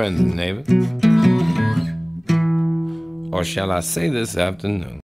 friends and neighbors. Or shall I say this afternoon?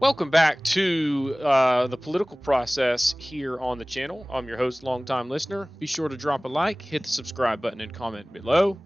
Welcome back to uh, the political process here on the channel. I'm your host, longtime listener. Be sure to drop a like, hit the subscribe button, and comment below.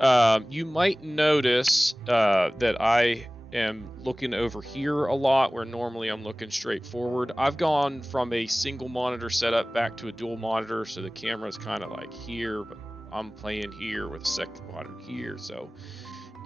Um, you might notice uh, that I am looking over here a lot where normally I'm looking straight forward. I've gone from a single monitor setup back to a dual monitor, so the camera is kind of like here, but I'm playing here with a second monitor here. So,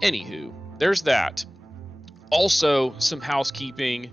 anywho, there's that. Also, some housekeeping.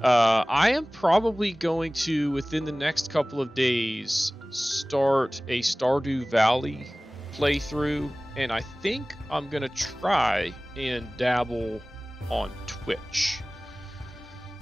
Uh, I am probably going to, within the next couple of days, start a Stardew Valley playthrough, and I think I'm going to try and dabble on Twitch.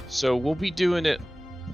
So we'll be doing it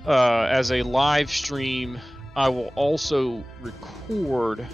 uh, as a live stream. I will also record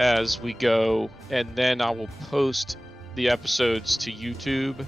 as we go, and then I will post the episodes to YouTube.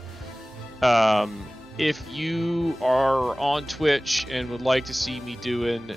Um, if you are on Twitch and would like to see me doing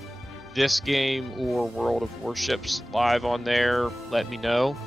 this game or World of Warships live on there, let me know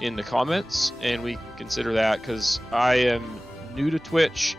in the comments, and we consider that because I am new to Twitch.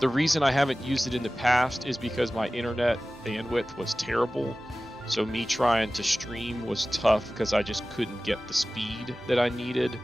The reason I haven't used it in the past is because my internet bandwidth was terrible. So me trying to stream was tough because I just couldn't get the speed that I needed.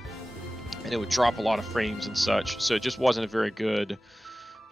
And it would drop a lot of frames and such. So it just wasn't a very good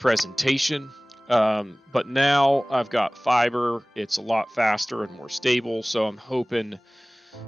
presentation. Um, but now I've got fiber. It's a lot faster and more stable. So I'm hoping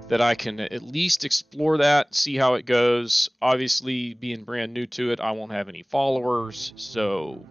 that I can at least explore that, see how it goes. Obviously, being brand new to it, I won't have any followers. So,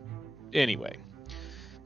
anyway,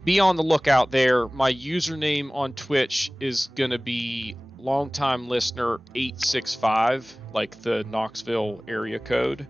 be on the lookout there. My username on Twitch is going to be longtime listener 865, like the Knoxville area code.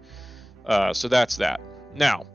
Uh, so that's that. Now,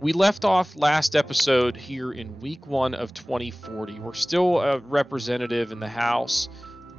we left off last episode here in week one of 2040. We're still a representative in the House,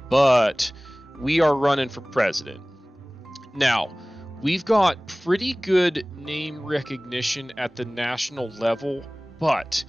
but we are running for president. Now, we've got pretty good name recognition at the national level, but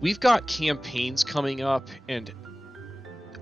we've got campaigns coming up, and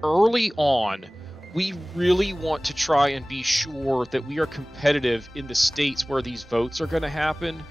early on, we really want to try and be sure that we are competitive in the states where these votes are going to happen.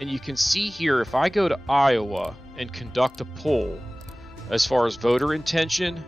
And you can see here, if I go to Iowa and conduct a poll as far as voter intention,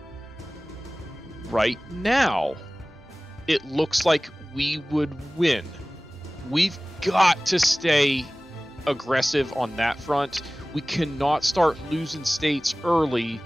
right now, it looks like we would win. We've got to stay aggressive on that front. We cannot start losing states early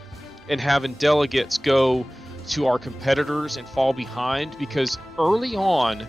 and having delegates go to our competitors and fall behind because early on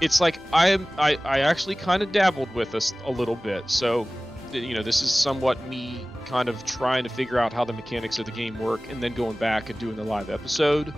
it's like I am I, I actually kind of dabbled with this a little bit. So you know, this is somewhat me kind of trying to figure out how the mechanics of the game work and then going back and doing the live episode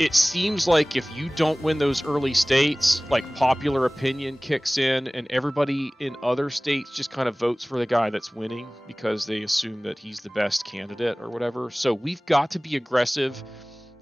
it seems like if you don't win those early states, like popular opinion kicks in, and everybody in other states just kind of votes for the guy that's winning because they assume that he's the best candidate or whatever. So we've got to be aggressive.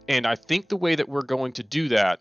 And I think the way that we're going to do that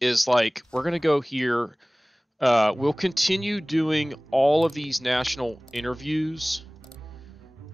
is like we're going to go here. Uh, we'll continue doing all of these national interviews,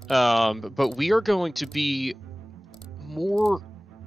um, but we are going to be more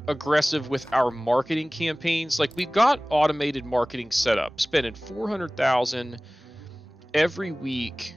aggressive with our marketing campaigns. Like we've got automated marketing set up, spending 400,000 every week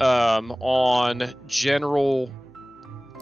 um, on general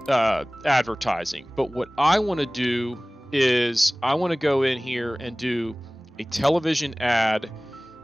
uh, advertising. But what I want to do is I want to go in here and do a television ad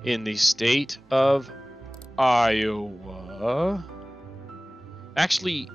in the state of Iowa. Actually,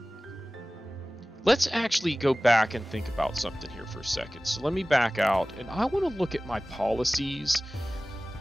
let's actually go back and think about something here for a second. So let me back out and I want to look at my policies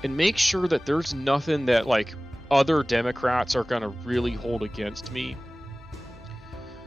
and make sure that there's nothing that like other Democrats are going to really hold against me.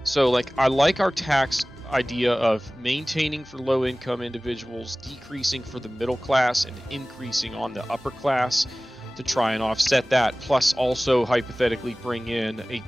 So like I like our tax idea of maintaining for low income individuals, decreasing for the middle class and increasing on the upper class to try and offset that plus also hypothetically bring in a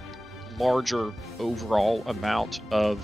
larger overall amount of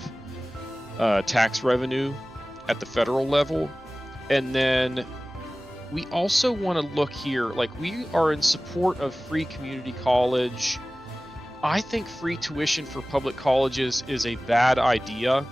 uh, tax revenue at the federal level. And then we also want to look here, like we are in support of free community college. I think free tuition for public colleges is a bad idea.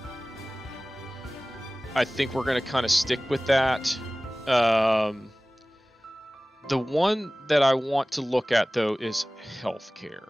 I think we're going to kind of stick with that. Um, The one that I want to look at though is healthcare.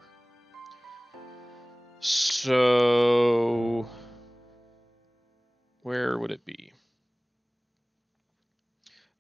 So where would it be?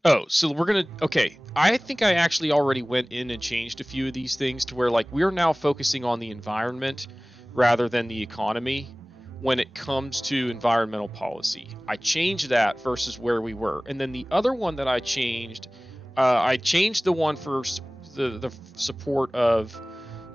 Oh, so we're gonna okay. I think I actually already went in and changed a few of these things to where like we're now focusing on the environment rather than the economy when it comes to environmental policy. I changed that versus where we were, and then the other one that I changed, uh, I changed the one for the the support of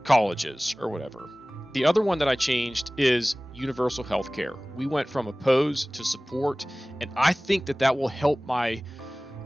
colleges or whatever. The other one that I changed is universal health care. We went from opposed to support, and I think that that will help my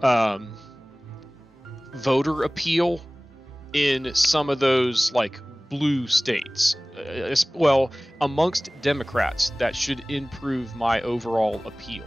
um, voter appeal in some of those like blue states. Uh, well, amongst Democrats, that should improve my overall appeal.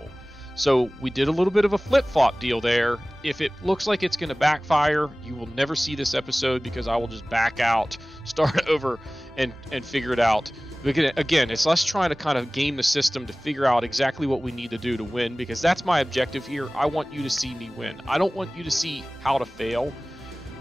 So we did a little bit of a flip flop deal there. If it looks like it's going to backfire, you will never see this episode because I will just back out, start over, and and figure it out. Again, it's us trying to kind of game the system to figure out exactly what we need to do to win because that's my objective here. I want you to see me win. I don't want you to see how to fail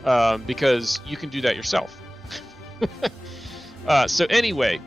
um, because you can do that yourself. uh, so anyway,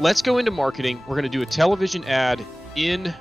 let's go into marketing. We're going to do a television ad in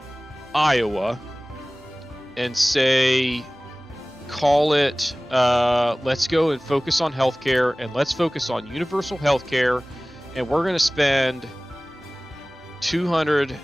Iowa and say call it uh, let's go and focus on healthcare and let's focus on universal healthcare and we're going to spend 200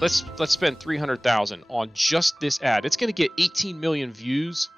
let's let's spend 300,000 on just this ad. It's going to get 18 million views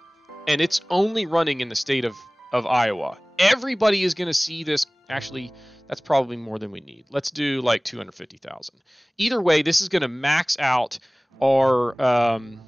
and it's only running in the state of of Iowa. Everybody is going to see this actually that's probably more than we need. Let's do like 250,000. Either way, this is going to max out our um,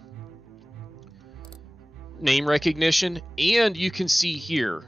name recognition and you can see here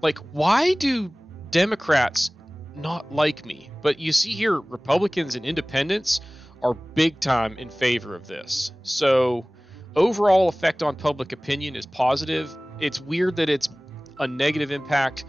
like why do Democrats not like me. But you see here, Republicans and independents are big time in favor of this. So, overall effect on public opinion is positive. It's weird that it's a negative impact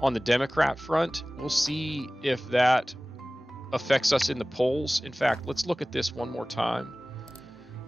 on the Democrat front. We'll see if that affects us in the polls. In fact, let's look at this one more time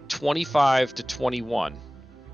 25 to 21.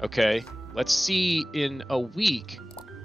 Okay, let's see in a week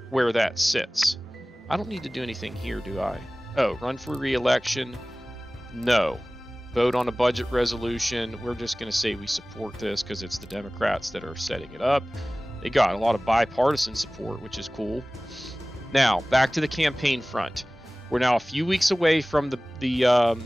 where that sits. I don't need to do anything here, do I? Oh, run for re-election? No. Vote on a budget resolution. We're just going to say we support this because it's the Democrats that are setting it up. They got a lot of bipartisan support, which is cool. Now, back to the campaign front. We're now a few weeks away from the, the um,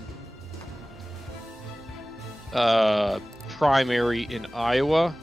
uh, primary in Iowa.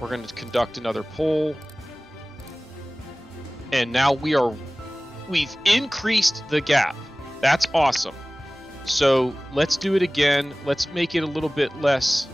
We're going to conduct another poll. And now we are we've increased the gap. That's awesome. So let's do it again. Let's make it a little bit less.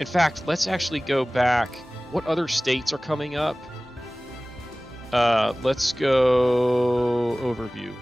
In fact, let's actually go back. What other states are coming up? Uh, let's go overview.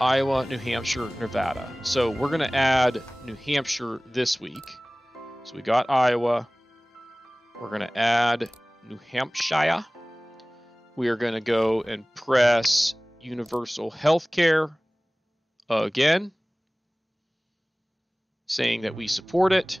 Iowa, New Hampshire, Nevada. So we're going to add New Hampshire this week. So we got Iowa. We're going to add New Hampshire. We are going to go and press universal health care again, saying that we support it.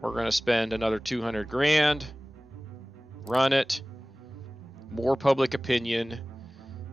We're going to spend another 200 grand, run it, more public opinion.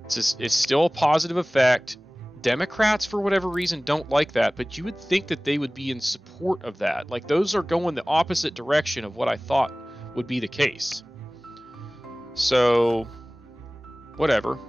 It's, it's still a positive effect. Democrats, for whatever reason, don't like that, but you would think that they would be in support of that. Like, those are going the opposite direction of what I thought would be the case. So, whatever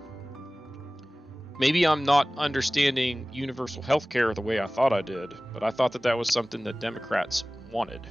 maybe I'm not understanding universal health care the way I thought I did, but I thought that that was something that Democrats wanted.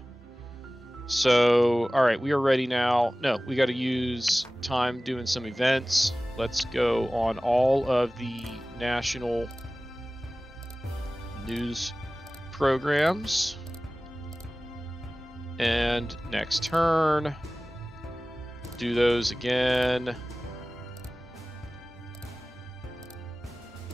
So, all right, we are ready now. No, we got to use time doing some events. Let's go on all of the national news programs. And next turn, do those again.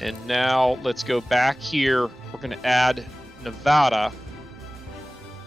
And now let's go back here. We're going to add Nevada.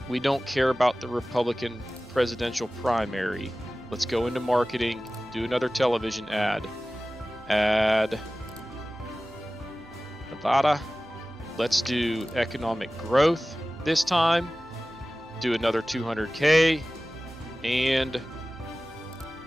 We don't care about the Republican presidential primary. Let's go into marketing, do another television ad. Add Nevada. Let's do economic growth this time. Do another 200K and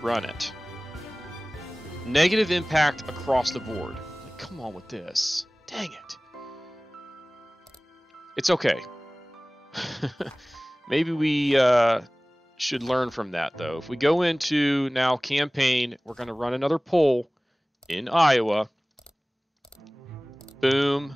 Run it. Negative impact across the board. Come on with this. Dang it. It's okay. Maybe we uh, should learn from that, though. If we go into now campaign, we're going to run another poll in Iowa. Boom.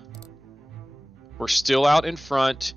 We're still out in front.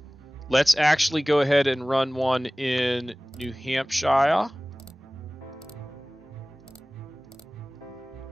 Let's actually go ahead and run one in New Hampshire.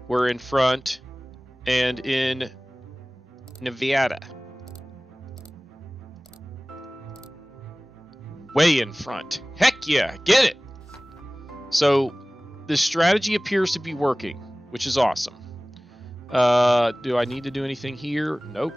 We're in front. And in Nevada. Way in front. Heck yeah, get it! So, the strategy appears to be working, which is awesome. Uh, do I need to do anything here? Nope.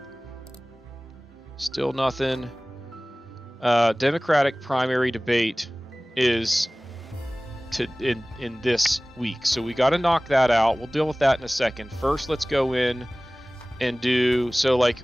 Still nothing. Uh, Democratic primary debate is to in in this week, so we got to knock that out. We'll deal with that in a second. First, let's go in and do so. Like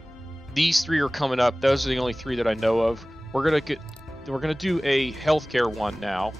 these three are coming up. Those are the only three that I know of. We're gonna get. We're gonna do a healthcare one now.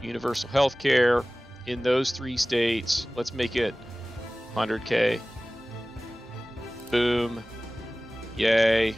Universal healthcare in those three states. Let's make it 100k. Boom. Yay.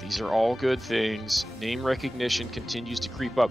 These are all good things. Name recognition continues to creep up.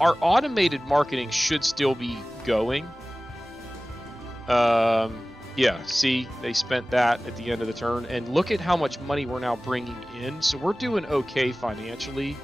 Our automated marketing should still be going. Um, yeah, see, they spent that at the end of the turn. And look at how much money we're now bringing in. So we're doing okay financially.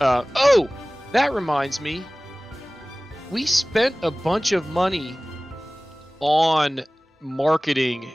Uh, oh, that reminds me. We spent a bunch of money on marketing.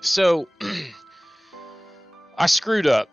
So I screwed up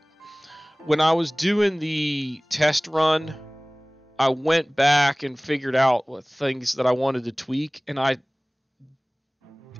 when I was doing the test run, I went back and figured out what things that I wanted to tweak, and I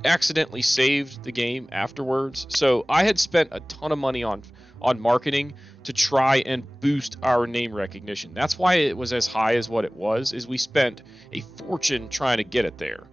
accidentally saved the game afterwards. So I had spent a ton of money on on marketing to try and boost our name recognition. That's why it was as high as what it was. Is we spent a fortune trying to get it there.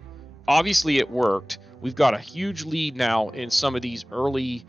Obviously, it worked. We've got a huge lead now in some of these early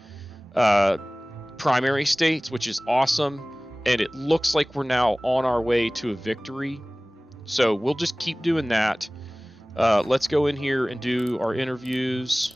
uh, primary states, which is awesome. And it looks like we're now on our way to a victory. So we'll just keep doing that. Uh, let's go in here and do our interviews.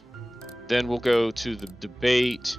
Then we'll go to the debate.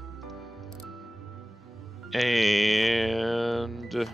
And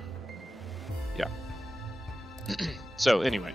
yeah. so anyway.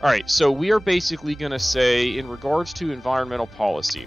All right, so we are basically going to say in regards to environmental policy,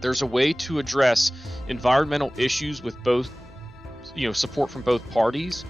there's a way to address environmental issues with both you know support from both parties.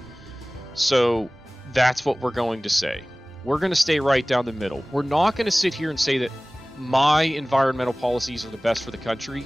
So that's what we're going to say. We're going to stay right down the middle. We're not going to sit here and say that my environmental policies are the best for the country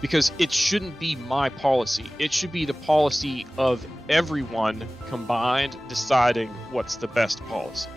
because it shouldn't be my policy. It should be the policy of everyone combined deciding what's the best policy.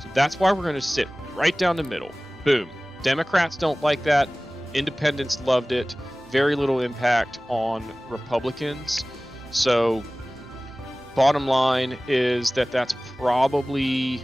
So that's why we're going to sit right down the middle. Boom. Democrats don't like that. Independents loved it. Very little impact on Republicans. So, bottom line is that that's probably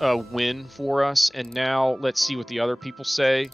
a win for us. And now let's see what the other people say.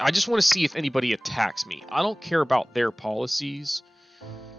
I just want to see if anybody attacks me. I don't care about their policies.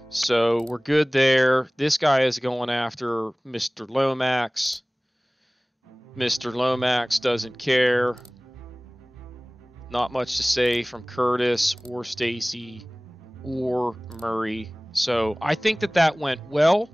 So we're good there. This guy is going after Mr. Lomax. Mr. Lomax doesn't care. Not much to say from Curtis or Stacy or Murray. So I think that that went well.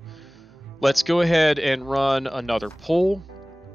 Let's go ahead and run another poll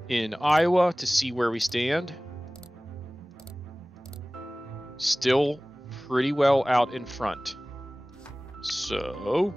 in Iowa to see where we stand. Still pretty well out in front. So,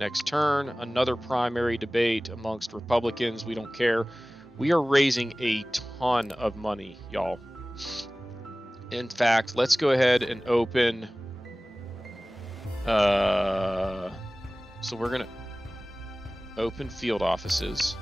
next turn, another primary debate amongst Republicans. We don't care. We are raising a ton of money, y'all. In fact, let's go ahead and open. Uh, so we're gonna open field offices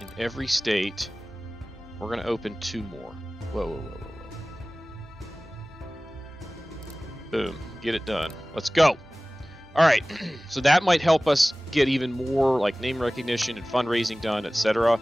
in every state. We're gonna open two more. Whoa, whoa, whoa, whoa. Boom, get it done. Let's go. All right, so that might help us get even more like name recognition and fundraising done, etc.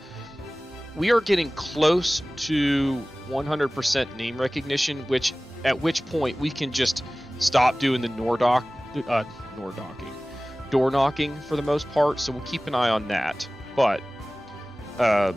We are getting close to 100% name recognition, which at which point we can just stop doing the Nordock, uh, Nordocking, door knocking for the most part. So we'll keep an eye on that. But uh,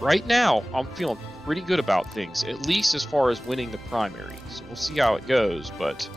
right now, I'm feeling pretty good about things, at least as far as winning the primary. So we'll see how it goes, but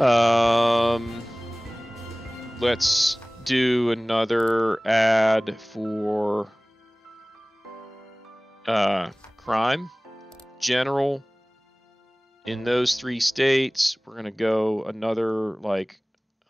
um, let's do another ad for uh, crime, general. In those three states, we're gonna go another like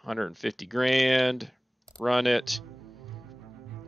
150 grand, run it,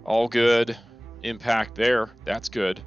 all good, impact there, that's good.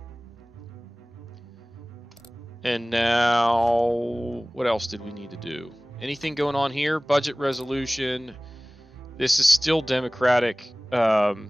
And now, what else did we need to do? Anything going on here? Budget resolution. This is still Democratic um,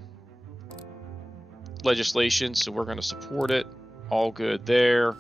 legislation, so we're going to support it. All good there.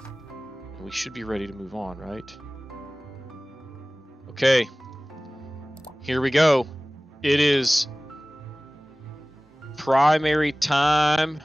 We should be ready to move on, right? Okay. Here we go. It is primary time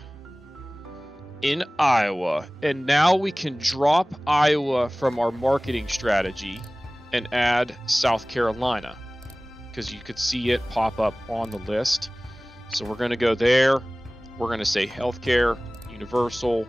in Iowa. And now we can drop Iowa from our marketing strategy and add South Carolina because you could see it pop up on the list. So we're going to go there. We're going to say healthcare, universal,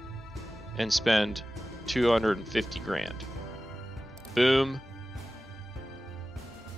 and spend 250 grand. Boom.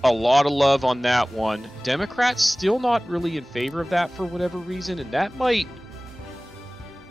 A lot of love on that one. Democrats still not really in favor of that for whatever reason, and that might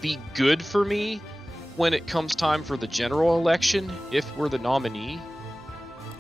be good for me when it comes time for the general election if we're the nominee.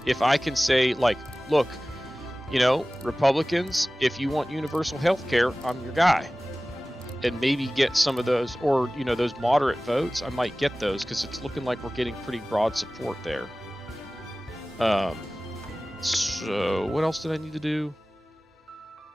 If I can say, like, look, you know, Republicans, if you want universal health care, I'm your guy. And maybe get some of those, or, you know, those moderate votes, I might get those because it's looking like we're getting pretty broad support there. Um, so, what else did I need to do?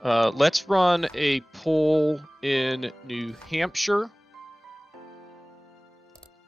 Uh, let's run a poll in New Hampshire.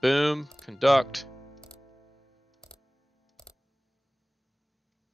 Boom, conduct.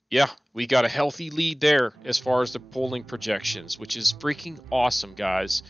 Yeah, we got a healthy lead there as far as the polling projections, which is freaking awesome, guys.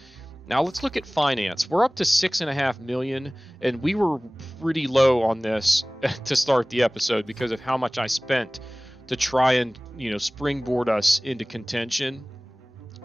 Now let's look at finance. We're up to six and a half million, and we were pretty low on this to start the episode because of how much I spent to try and you know springboard us into contention.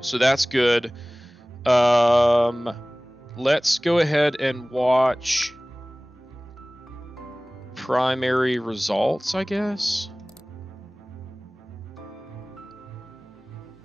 So that's good. Um, let's go ahead and watch primary results, I guess.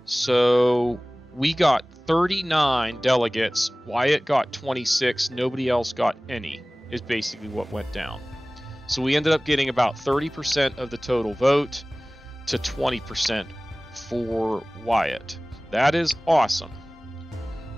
So we got 39 delegates. Wyatt got 26. Nobody else got any, is basically what went down. So we ended up getting about 30% of the total vote to 20% for Wyatt. That is awesome.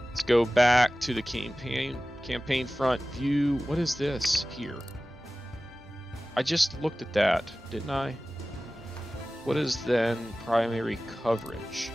Let's go back to the campaign campaign front view. What is this here? I just looked at that, didn't I? What is then primary coverage?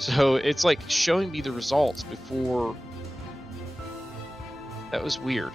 So it's like showing me the results before. That was weird.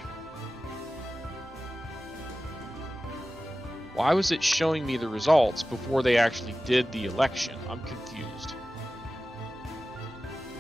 Why was it showing me the results before they actually did the election? I'm confused.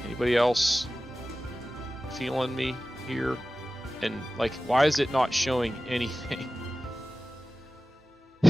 Anybody else feeling me here? And, like, why is it not showing anything?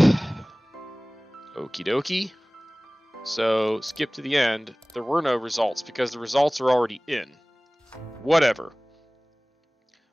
Okie dokie. So, skip to the end. There were no results because the results are already in. Whatever.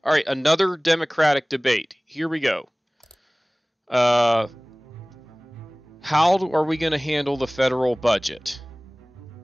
Alright, another Democratic debate. Here we go. Uh, how are we going to handle the federal budget?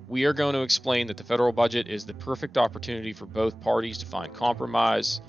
We are going to explain that the federal budget is the perfect opportunity for both parties to find compromise.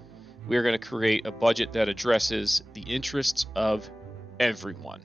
We are going to create a budget that addresses the interests of everyone.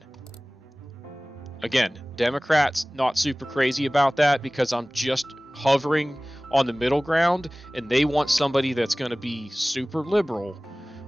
Again, Democrats not super crazy about that because I'm just hovering on the middle ground and they want somebody that's going to be super liberal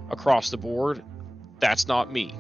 across the board. That's not me.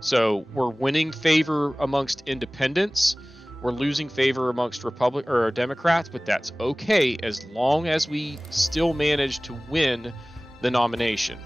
So we're winning favor amongst independents. We're losing favor amongst Republic or Democrats, but that's okay as long as we still manage to win the nomination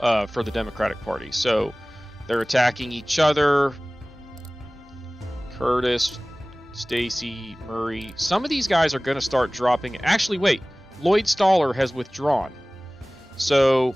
uh, for the Democratic Party. So they're attacking each other. Curtis, Stacy, Murray. Some of these guys are going to start dropping. Actually, wait. Lloyd Stoller has withdrawn. So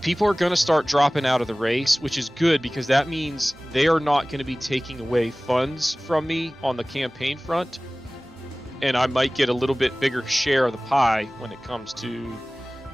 people are going to start dropping out of the race, which is good because that means they are not going to be taking away funds from me on the campaign front. and I might get a little bit bigger share of the pie when it comes to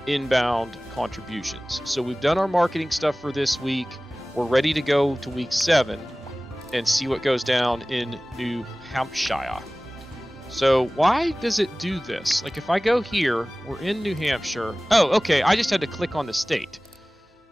inbound contributions. So we've done our marketing stuff for this week. We're ready to go to week seven and see what goes down in New Hampshire. So why does it do this? Like if I go here, we're in New Hampshire. Oh, okay, I just had to click on the state.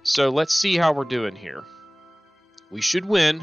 So let's see how we're doing here. We should win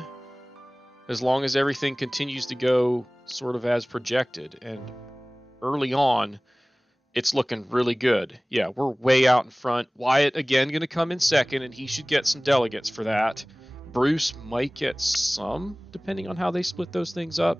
as long as everything continues to go sort of as projected. And early on, it's looking really good. Yeah, we're way out in front. Wyatt again going to come in second, and he should get some delegates for that. Bruce might get some, depending on how they split those things up.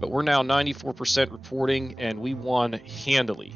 But we're now 94% reporting, and we won handily,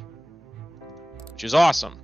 which is awesome.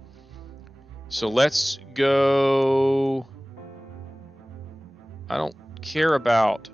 So let's go. I don't care about.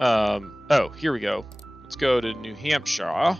Um, oh, here we go. Let's go to New Hampshire.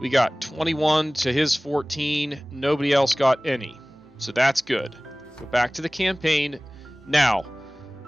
We got 21 to his 14. Nobody else got any. So that's good. Go back to the campaign. Now,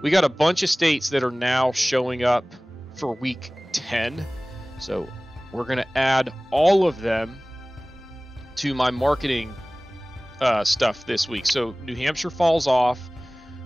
we got a bunch of states that are now showing up for week 10. So we're going to add all of them to my marketing uh, stuff this week. So New Hampshire falls off.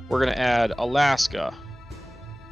We're going to add Alaska.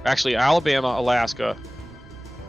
Actually, Alabama, Alaska.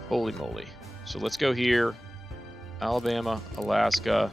Holy moly. So let's go here. Alabama, Alaska.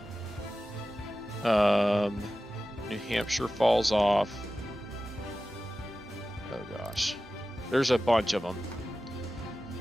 Um, New Hampshire falls off. Oh gosh. There's a bunch of them.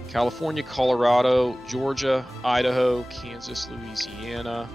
California, Colorado, Georgia, Idaho, Kansas, Louisiana.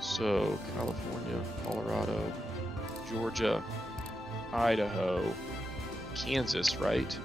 So, California, Colorado, Georgia, Idaho, Kansas, right?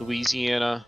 Louisiana,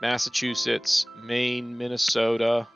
Massachusetts, Maine, Minnesota.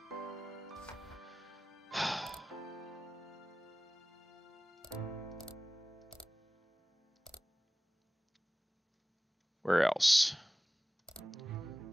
Else?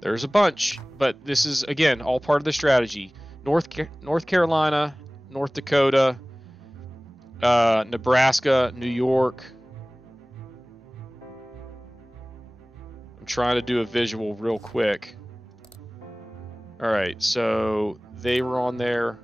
There's a bunch, but this is again all part of the strategy. North North Carolina, North Dakota, uh, Nebraska, New York. I'm trying to do a visual real quick. All right, so they were on there.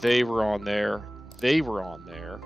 They were on there. They were on there.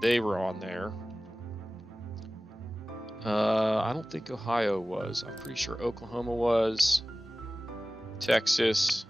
They were on there. Uh, I don't think Ohio was. I'm pretty sure Oklahoma was. Texas,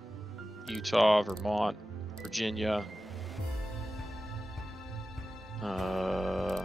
Utah, Vermont, Virginia. Uh,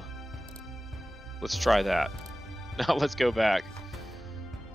let's try that. Now let's go back.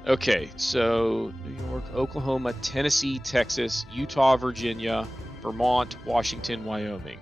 Okay, so New York, Oklahoma, Tennessee, Texas, Utah, Virginia, Vermont, Washington, Wyoming.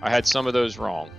I had some of those wrong.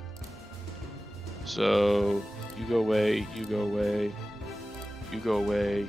So you go away, you go away, you go away.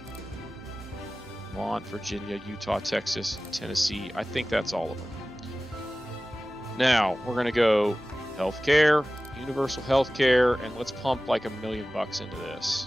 Vermont, Virginia, Utah, Texas, Tennessee. I think that's all of them. Now, we're to go healthcare, universal healthcare, and let's pump like a million bucks into this.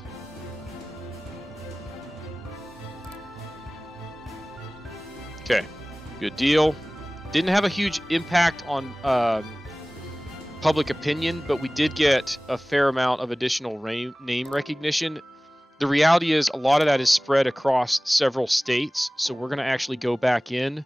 Okay, good deal. Didn't have a huge impact on um, public opinion, but we did get a fair amount of additional name recognition. The reality is, a lot of that is spread across several states, so we're going to actually go back in,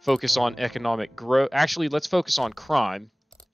focus on economic growth. Actually, let's focus on crime,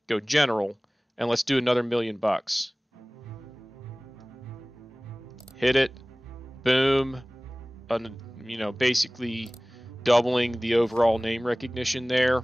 go general, and let's do another million bucks. Hit it, boom, you know, basically doubling the overall name recognition there.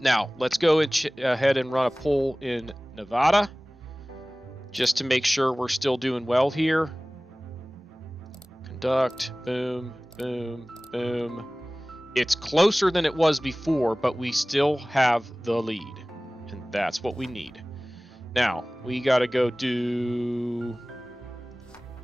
Now, let's go ahead and run a poll in Nevada just to make sure we're still doing well here. Conduct, boom, boom, boom. It's closer than it was before, but we still have the lead, and that's what we need. Now, we got to go do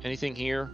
anything here.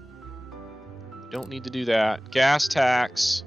Don't need to do that. Gas tax.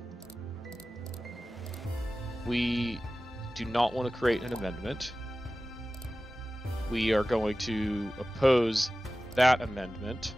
We do not want to create an amendment. We are going to oppose that amendment.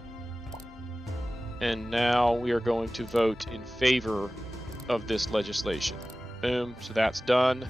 And now we are going to vote in favor of this legislation. Boom, so that's done.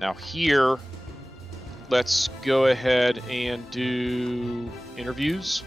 Now here, let's go ahead and do interviews.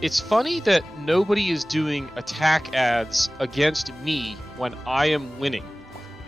It's funny that nobody is doing attack ads against me when I am winning.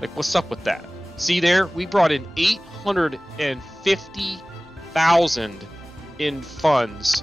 like, what's up with that? See there, we brought in 850,000 in funds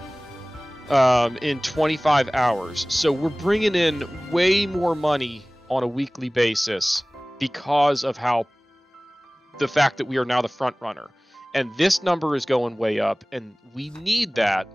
um, in 25 hours. So we're bringing in way more money on a weekly basis because of how the fact that we are now the front runner. And this number is going way up, and we need that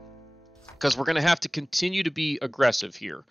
because we're going to have to continue to be aggressive here.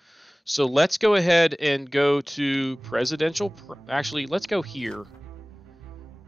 So let's go ahead and go to presidential. Pr actually, let's go here.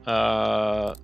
Uh,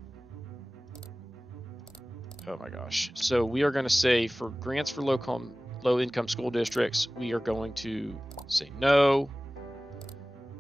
oh my gosh. So we are going to say for grants for low, com low income school districts, we are going to say no.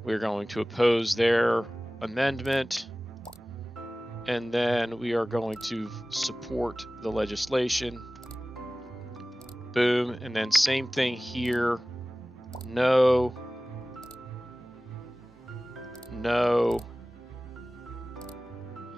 We're going to oppose their amendment. And then we are going to support the legislation boom, and then same thing here, no, no,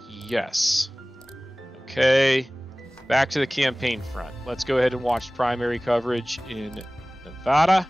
yes. Okay, back to the campaign front. Let's go ahead and watch primary coverage in Nevada.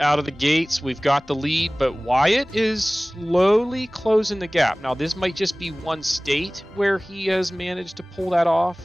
Out of the gates. We've got the lead, but Wyatt is slowly closing the gap. Now, this might just be one state where he has managed to pull that off,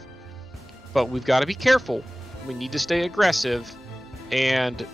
but we've got to be careful. We need to stay aggressive, and,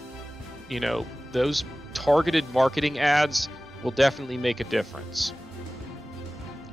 you know, those targeted marketing ads will definitely make a difference.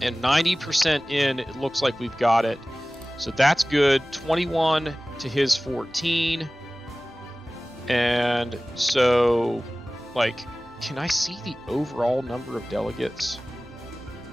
And 90% in, it looks like we've got it. So that's good. 21 to his 14. And so, like, can I see the overall number of delegates?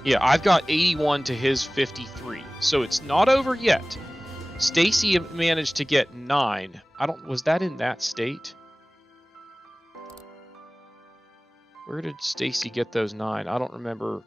Yeah, I've got 81 to his 53. So it's not over yet. Stacy managed to get 9. I don't was that in that state? Where did Stacy get those 9? I don't remember.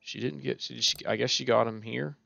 She didn't get she, I guess she got them here.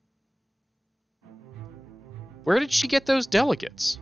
Where did she get those delegates?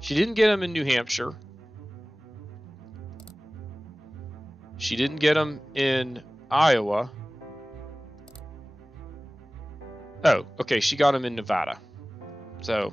She didn't get them in New Hampshire. She didn't get them in Iowa. Oh, okay, she got them in Nevada. So,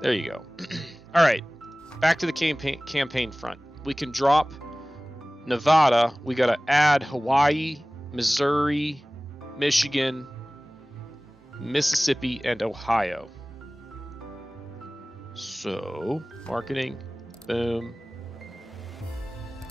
there you go. All right, back to the campaign campaign front. We can drop Nevada. We got to add Hawaii, Missouri, Michigan, Mississippi, and Ohio. So, marketing, boom,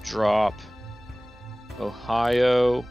drop, Ohio,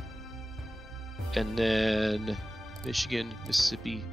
and then Michigan, Mississippi,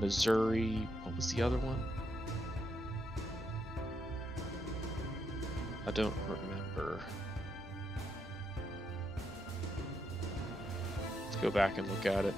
Missouri. What was the other one? I don't remember. Let's go back and look at it.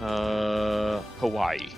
Uh, Hawaii.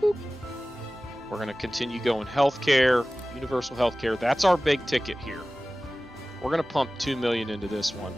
Boop. We're going to continue going healthcare, universal healthcare. That's our big ticket here. We're going to pump 2 million into this one.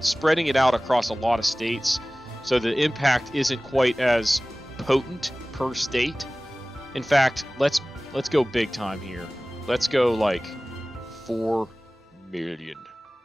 Spreading it out across a lot of states so the impact isn't quite as potent per state. In fact, let's let's go big time here. Let's go like 4 million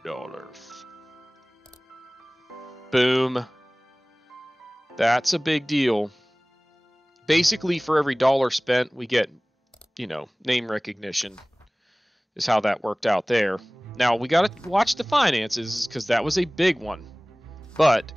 dollars. Boom. That's a big deal. Basically, for every dollar spent, we get, you know, name recognition. Is how that worked out there. Now, we got to watch the finances because that was a big one. But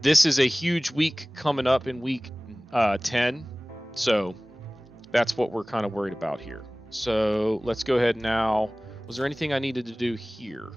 this is a huge week coming up in week uh, 10. So that's what we're kind of worried about here. So let's go ahead now. Was there anything I needed to do here?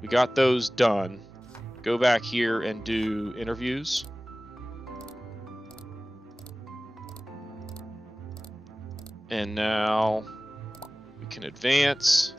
We got those done. Go back here and do interviews. And now we can advance.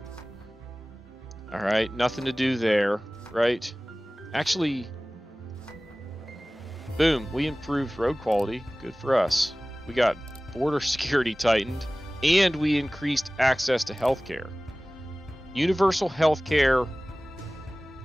All right, nothing to do there, right? Actually, boom, we improved road quality. Good for us. We got border security tightened, and we increased access to healthcare. Universal healthcare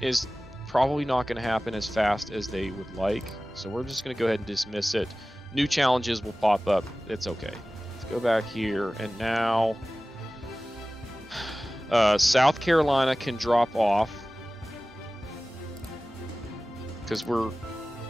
is probably not going to happen as fast as they would like. So we're just going to go ahead and dismiss it. New challenges will pop up. It's okay. Let's go back here. And now uh, South Carolina can drop off because we're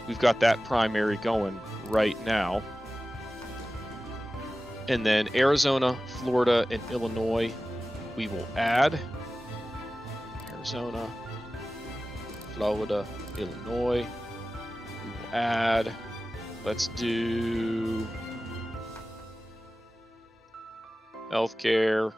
we've got that primary going right now. And then Arizona, Florida, and Illinois, we will add. Arizona, Florida, Illinois. We will add. Let's do healthcare.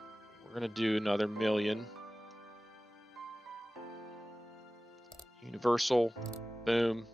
We're gonna do another million. Universal, boom.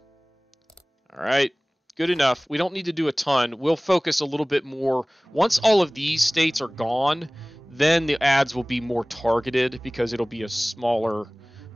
All right, good enough. We don't need to do a ton. We'll focus a little bit more. Once all of these states are gone, then the ads will be more targeted because it'll be a smaller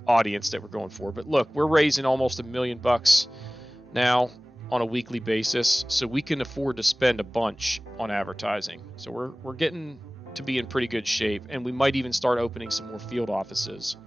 audience that we're going for. But look, we're raising almost a million bucks now on a weekly basis, so we can afford to spend a bunch on advertising. So we're we're getting to be in pretty good shape, and we might even start opening some more field offices.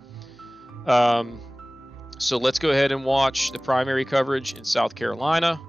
Um, so let's go ahead and watch the primary coverage in South Carolina.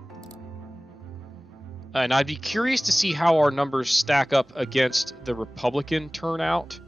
And I'd be curious to see how our numbers stack up against the Republican turnout.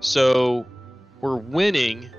So we're winning,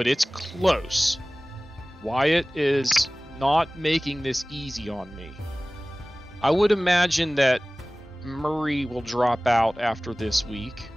but it's close. Wyatt is not making this easy on me. I would imagine that Murray will drop out after this week.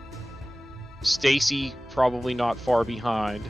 Stacy probably not far behind.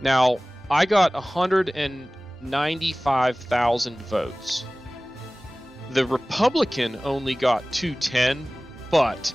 Now, I got 195,000 votes. The Republican only got 210, but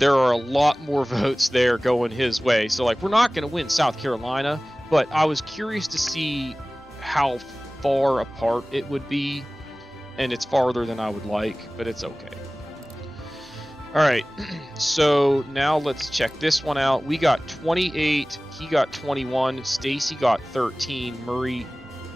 there are a lot more votes there going his way. So, like, we're not going to win South Carolina, but I was curious to see how far apart it would be, and it's farther than I would like, but it's okay. All right, so now let's check this one out. We got 28, he got 21, Stacy got 13, Murray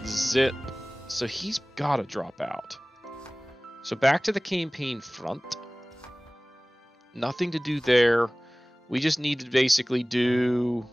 zip. So he's got to drop out. So back to the campaign front. Nothing to do there. We just need to basically do.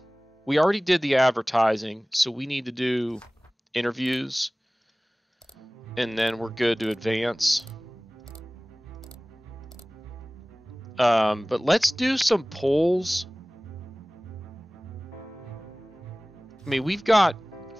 We already did the advertising, so we need to do interviews. And then we're good to advance. Um, but let's do some polls. I mean, we've got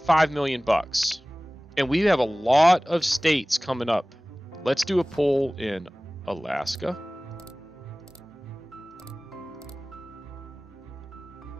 five million bucks, and we have a lot of states coming up. Let's do a poll in Alaska.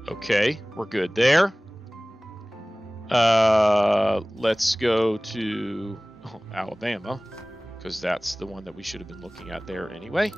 Okay, we're good there. Uh, let's go to Alabama, because that's the one that we should have been looking at there anyway.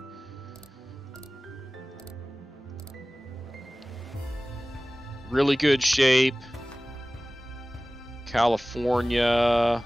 Really good shape. California.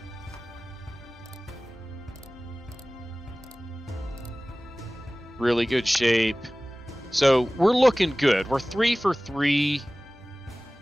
Really good shape. So we're looking good. We're three for three.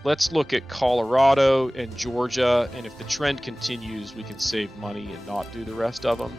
Let's look at Colorado and Georgia, and if the trend continues, we can save money and not do the rest of them.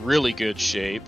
Really good shape.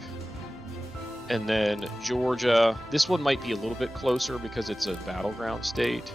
And then Georgia. This one might be a little bit closer because it's a battleground state.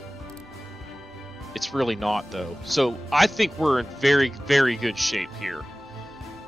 It's really not, though. So I think we're in very, very good shape here.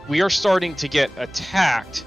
We are starting to get attacked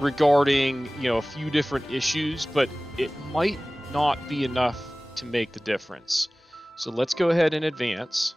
regarding, you know, a few different issues, but it might not be enough to make the difference. So let's go ahead and advance.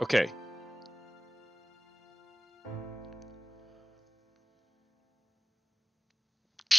Okay,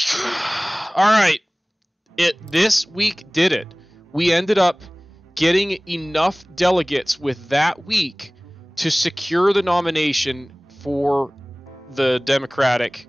All right. It this week did it. We ended up getting enough delegates with that week to secure the nomination for the Democratic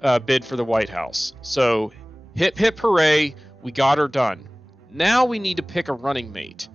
uh, bid for the White House. So, hip hip hooray, we got her done. Now we need to pick a running mate.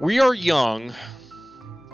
We are young.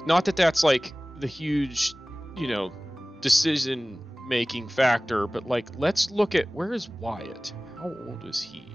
Not that that's like the huge, you know, decision making factor, but like let's look at where is Wyatt? How old is he?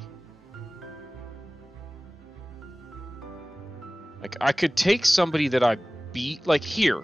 Like I could take somebody that I beat like here.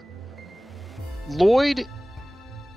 Lloyd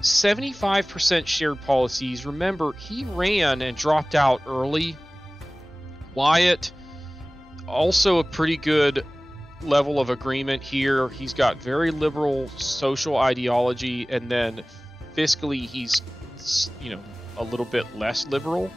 75% shared policies. Remember, he ran and dropped out early. Wyatt, also a pretty good level of agreement here. He's got very liberal social ideology, and then fiscally, he's you know a little bit less liberal.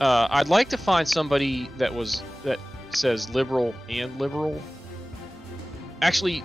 Uh, I'd like to find somebody that was that says liberal and liberal. Actually,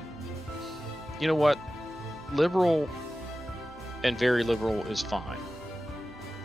you know what? Liberal and very liberal is fine.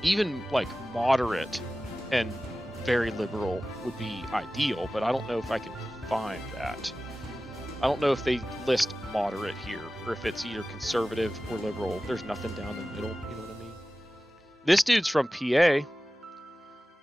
Even like moderate and very liberal would be ideal, but I don't know if I can find that. I don't know if they list moderate here, or if it's either conservative or liberal. There's nothing down the middle, you know what I mean? This dude's from PA,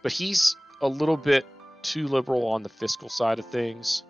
but he's a little bit too liberal on the fiscal side of things.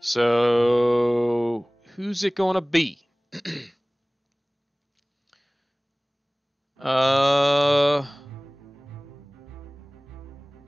So, who's it going to be? uh,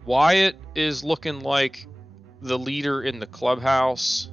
Wyatt is looking like the leader in the clubhouse.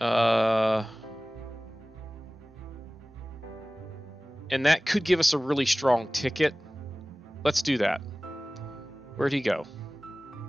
Uh, and that could give us a really strong ticket. Let's do that. Where'd he go?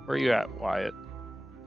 Where are you at, Wyatt?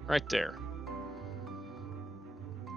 Right there.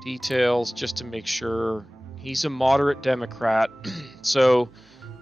Details, just to make sure. He's a moderate Democrat, so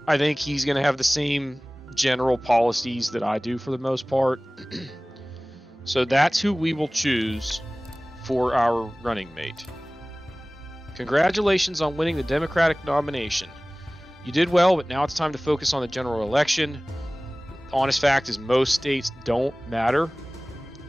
I think he's going to have the same general policies that I do for the most part. so that's who we will choose for our running mate. Congratulations on winning the Democratic nomination. You did well, but now it's time to focus on the general election. The honest fact is, most states don't matter.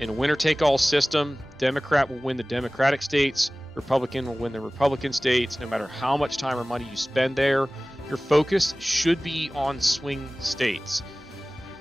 In a winner take all system, Democrat will win the Democratic states, Republican will win the Republican states, no matter how much time or money you spend there. Your focus should be on swing states.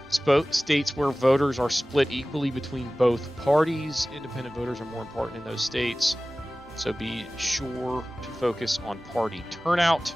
States where voters are split equally between both parties. Independent voters are more important in those states. So be sure to focus on party turnout.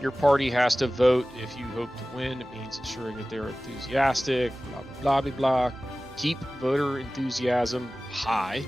Your party has to vote if you hope to win. It means ensuring that they're enthusiastic, blah, blah, blah, blah. Keep voter enthusiasm high.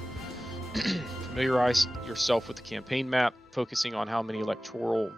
Familiarize yourself with the campaign map, focusing on how many electoral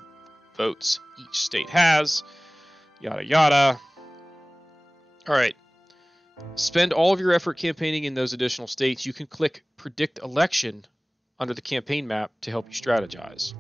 votes each state has. Yada, yada. All right. Spend all of your effort campaigning in those additional states. You can click Predict Election under the campaign map to help you strategize.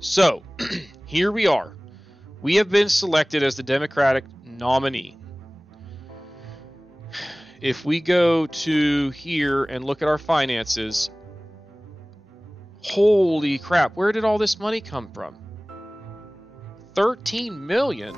So, here we are. We have been selected as the Democratic nominee. If we go to here and look at our finances, holy crap, where did all this money come from? 13 million?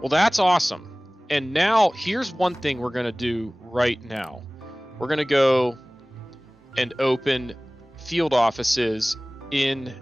Well, that's awesome. And now, here's one thing we're going to do right now. We're going to go and open field offices in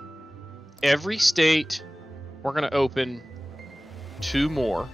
every state. We're going to open two more.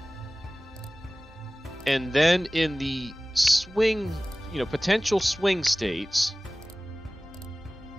And then in the swing, you know, potential swing states,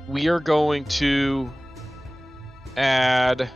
we are going to add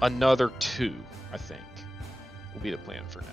another two. I think, will be the plan for now.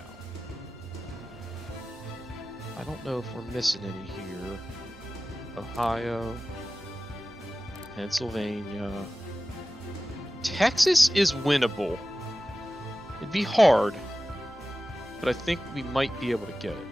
I don't know if we're missing any here. Ohio, Pennsylvania. Texas is winnable. It'd be hard, but I think we might be able to get it.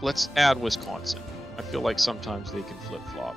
Let's add Wisconsin. I feel like sometimes they can flip-flop.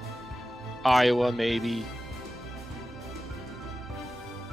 Iowa, maybe.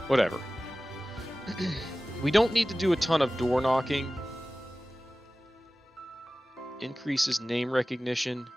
Whatever. we don't need to do a ton of door knocking. Increases name recognition.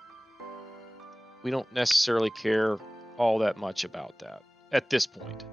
We don't necessarily care all that much about that at this point.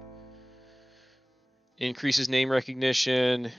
Increases name recognition.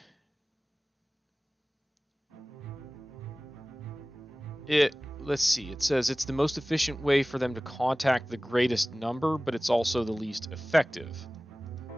It let's see. It says it's the most efficient way for them to contact the greatest number, but it's also the least effective.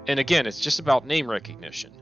And again, it's just about name recognition.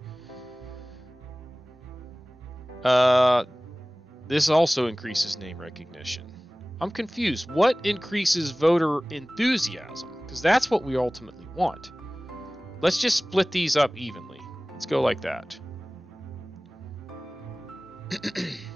Uh, this also increases name recognition. I'm confused. What increases voter enthusiasm? Because that's what we ultimately want. Let's just split these up evenly. Let's go like that.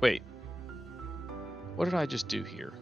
Wait. What did I just do here?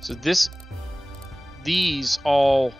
So this, these all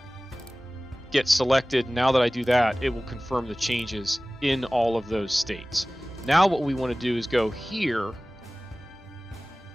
get selected. Now that I do that, it will confirm the changes in all of those states. Now what we want to do is go here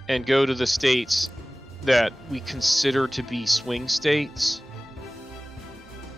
and go to the states that we consider to be swing states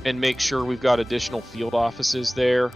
and make sure we've got additional field offices there.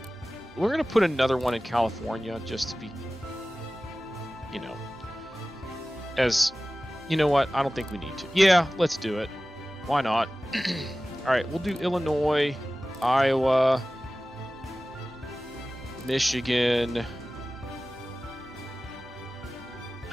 We're going to put another one in California just to be, you know, as, you know what? I don't think we need to. Yeah, let's do it. Why not? All right, we'll do Illinois, Iowa, Michigan.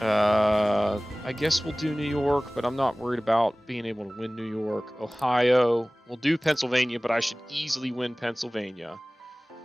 Uh, I guess we'll do New York, but I'm not worried about being able to win New York. Ohio. We'll do Pennsylvania, but I should easily win Pennsylvania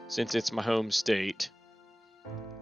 since it's my home state.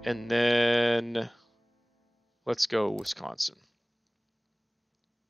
And then let's go Wisconsin.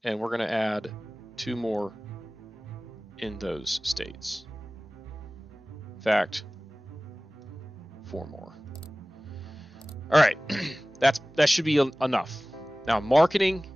And we're going to add two more in those states. In fact, four more. All right, that's that should be enough. Now marketing.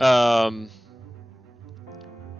Um,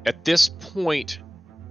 at this point,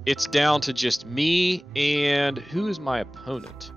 it's down to just me and who is my opponent?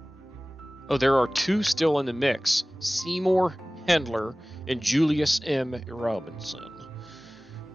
Oh, there are two still in the mix: Seymour Hendler and Julius M. Robinson.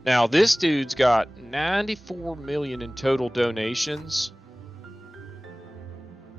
Now this dude's got 94 million in total donations.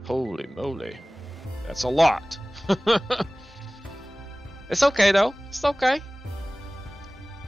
Holy moly. That's a lot. it's okay though. It's okay.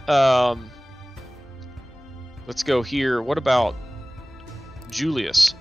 Um Let's go here. What about Julius?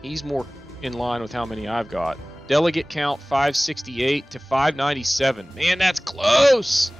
He's more in line with how many I've got. Delegate count 568 to 597. Man, that's close.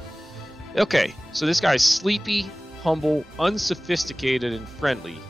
Okay, so this guy's sleepy, humble, unsophisticated, and friendly.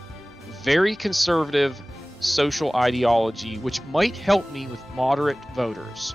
Very conservative social ideology, which might help me with moderate voters.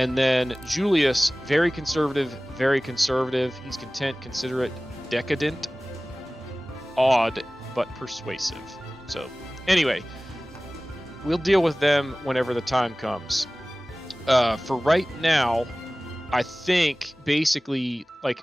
And then Julius, very conservative, very conservative. He's content, considerate, decadent, odd, but persuasive. So, anyway, we'll deal with them whenever the time comes. Uh, for right now, I think basically, like,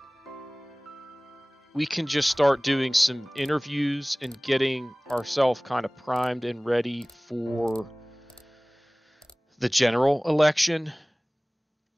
we can just start doing some interviews and getting ourselves kind of primed and ready for the general election,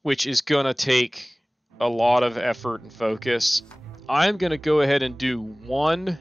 which is going to take a lot of effort and focus. I'm going to go ahead and do one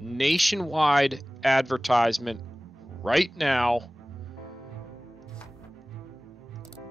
nationwide advertisement right now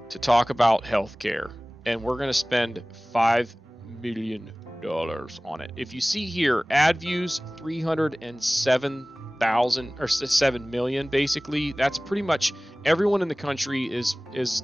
to talk about healthcare. And we're going to spend $5 million on it. If you see here, ad views 307,000 or 7 million basically. That's pretty much everyone in the country is is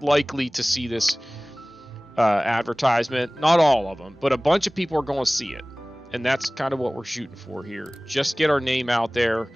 likely to see this uh, advertisement. Not all of them, but a bunch of people are going to see it. And that's kind of what we're shooting for here. Just get our name out there,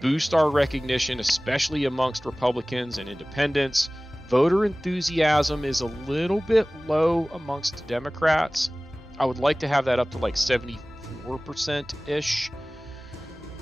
boost our recognition, especially amongst Republicans and independents. Voter enthusiasm is a little bit low amongst Democrats. I would like to have that up to like 74% ish.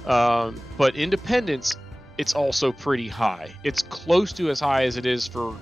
Um, but independents, it's also pretty high. It's close to as high as it is for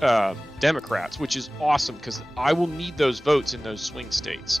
uh, Democrats, which is awesome because I will need those votes in those swing states.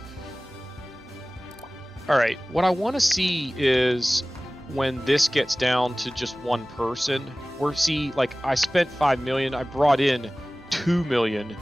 All right, what I want to see is when this gets down to just one person. We're see like I spent five million, I brought in two million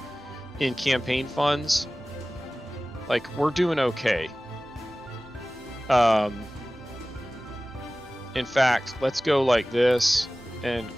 in campaign funds. Like we're doing okay. Um, in fact, let's go like this, and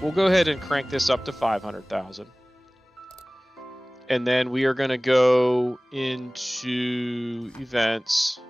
we'll go ahead and crank this up to 500,000. And then we are going to go into events.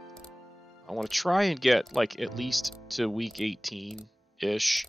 I want to try and get like at least to week 18-ish.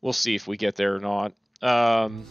We'll see if we get there or not. Um,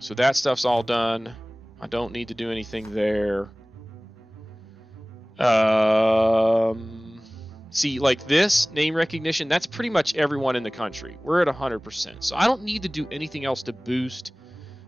so that stuff's all done. I don't need to do anything there. Um, see, like this name recognition, that's pretty much everyone in the country. We're at 100%. So I don't need to do anything else to boost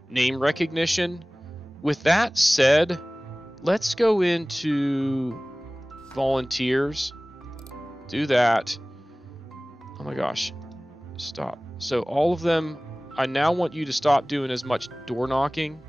name recognition. With that said, let's go into volunteers. Do that. Oh my gosh. stop. So all of them, I now want you to stop doing as much door knocking.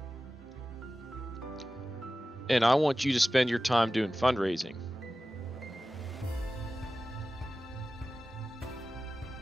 And I want you to spend your time doing fundraising.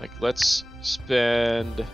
Like, let's spend.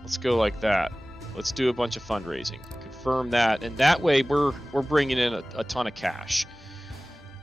Let's go like that. Let's do a bunch of fundraising. Confirm that, and that way we're we're bringing in a, a ton of cash.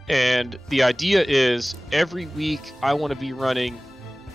And the idea is every week I want to be running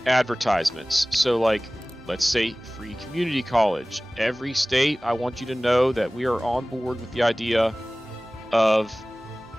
advertisements. So like let's say free community college. Every state I want you to know that we are on board with the idea of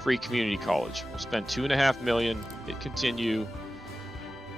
free community college. We'll spend two and a half million. It continue.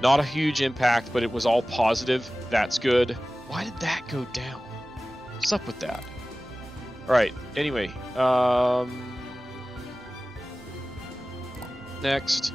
Not a huge impact, but it was all positive. That's good. Why did that go down? What's up with that? All right. Anyway, um, next.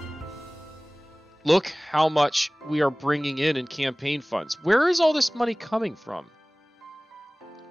Look how much we are bringing in in campaign funds. Where is all this money coming from?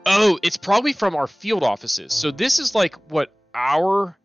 Oh, it's probably from our field offices. So this is like what our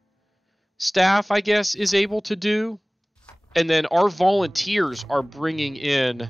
staff, I guess, is able to do. And then our volunteers are bringing in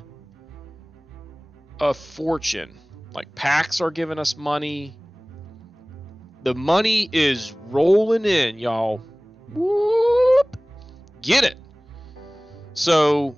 a fortune. Like PACs are giving us money. The money is rolling in, y'all. Whoop. Get it. So,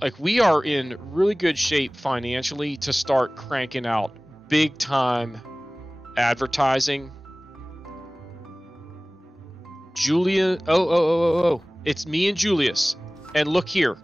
like, we are in really good shape financially to start cranking out big time advertising Julia. Oh, oh, oh, oh, oh. It's me and Julius. And look here.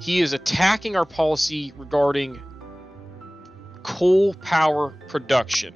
He is attacking our policy regarding coal power production.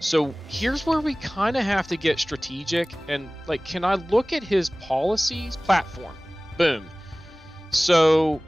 So here's where we kind of have to get strategic and like can I look at his policies platform? Boom. So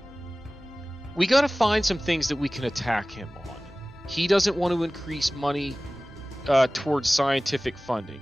we got to find some things that we can attack him on. He doesn't want to increase money uh, towards scientific funding.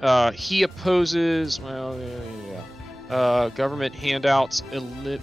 Uh, he opposes, well, yeah, yeah. Uh, government handouts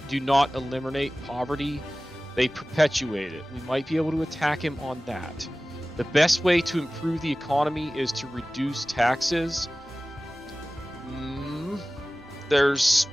do not eliminate poverty, they perpetuate it. We might be able to attack him on that. The best way to improve the economy is to reduce taxes. Mm, there's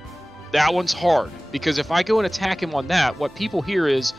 that one's hard because if I go and attack him on that, what people hear is,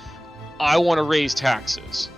I want to raise taxes.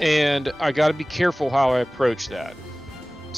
And I got to be careful how I approach that.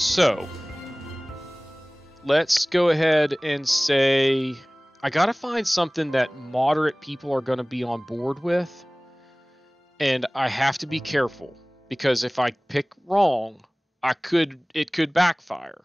So, let's go ahead and say I got to find something that moderate people are going to be on board with. And I have to be careful because if I pick wrong, I could it could backfire.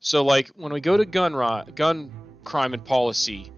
So like when we go to gun gun crime and policy,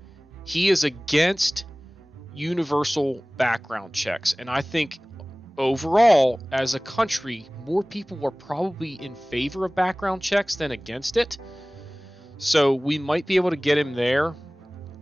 he is against universal background checks and I think overall, as a country, more people were probably in favor of background checks than against it. So we might be able to get him there.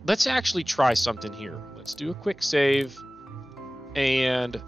Let's actually try something here. Let's do a quick save. And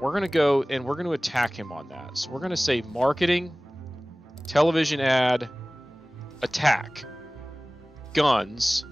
we're going to go and we're going to attack him on that. So we're going to say marketing, television ad, attack, guns,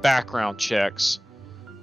background checks.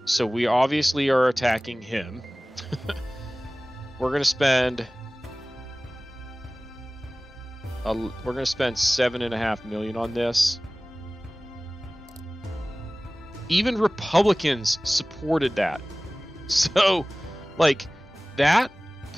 So we obviously are attacking him. we're gonna spend a, we're gonna spend seven and a half million on this. Even Republicans supported that. So, like, that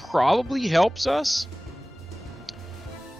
probably helps us.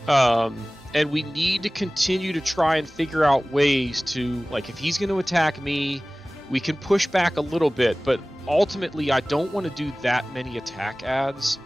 Um, and we need to continue to try and figure out ways to, like, if he's going to attack me, we can push back a little bit, but ultimately, I don't want to do that many attack ads.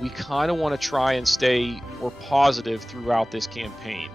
We kind of want to try and stay more positive throughout this campaign.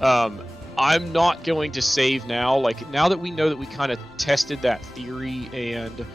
Um, I'm not going to save now. Like, now that we know that we kind of tested that theory and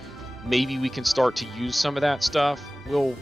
maybe we can start to use some of that stuff, we'll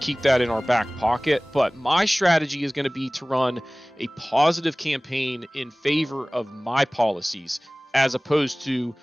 keep that in our back pocket. But my strategy is going to be to run a positive campaign in favor of my policies as opposed to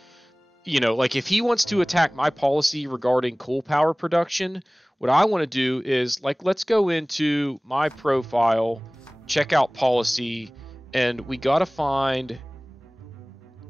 you know, like if he wants to attack my policy regarding coal power production, what I want to do is like let's go into my profile, check out policy, and we got to find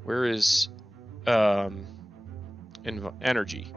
where is um energy.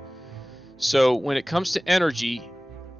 So when it comes to energy,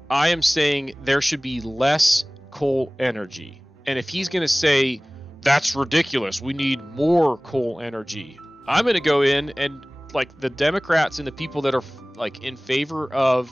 I am saying there should be less coal energy. And if he's going to say that's ridiculous. We need more coal energy. I'm going to go in and like the Democrats and the people that are like in favor of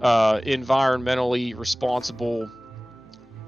uh, environmentally responsible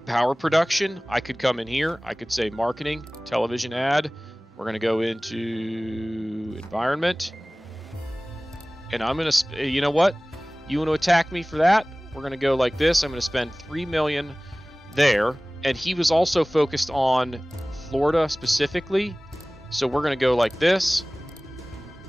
power production, I could come in here. I could say marketing, television ad. We're going to go into environment. And I'm going to, you know what? You want to attack me for that? We're going to go like this. I'm going to spend 3 million there. And he was also focused on Florida specifically. So we're going to go like this.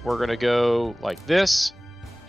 We're going to go like this.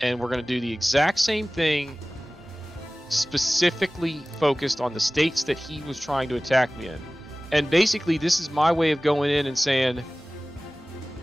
And we're going to do the exact same thing specifically focused on the states that he was trying to attack me in. And basically, this is my way of going in and saying,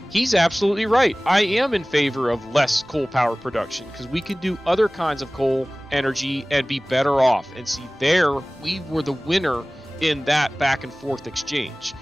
he's absolutely right. I am in favor of less coal power production because we could do other kinds of coal energy and be better off. And see, there, we were the winner in that back and forth exchange.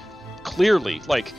Clearly, like,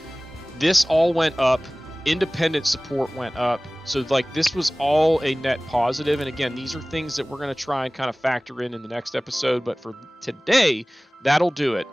this all went up independent support went up. So like this was all a net positive. And again, these are things that we're going to try and kind of factor in in the next episode. But for today, that'll do it.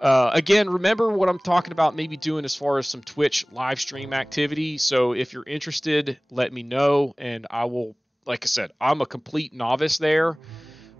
Uh, again, remember what I'm talking about maybe doing as far as some Twitch live stream activity. So if you're interested, let me know, and I will. Like I said, I'm a complete novice there.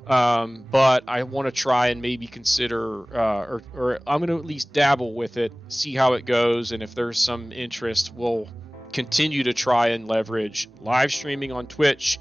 Um, but I want to try and maybe consider, uh, or, or I'm going to at least dabble with it, see how it goes, and if there's some interest, we'll continue to try and leverage live streaming on Twitch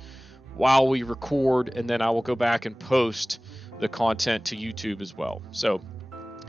while we record, and then I will go back and post the content to YouTube as well. So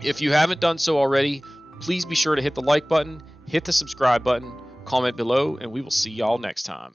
if you haven't done so already, please be sure to hit the like button, hit the subscribe button, comment below, and we will see y'all next time.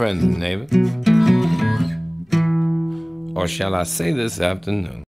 Friend and neighbor. Or shall I say this afternoon?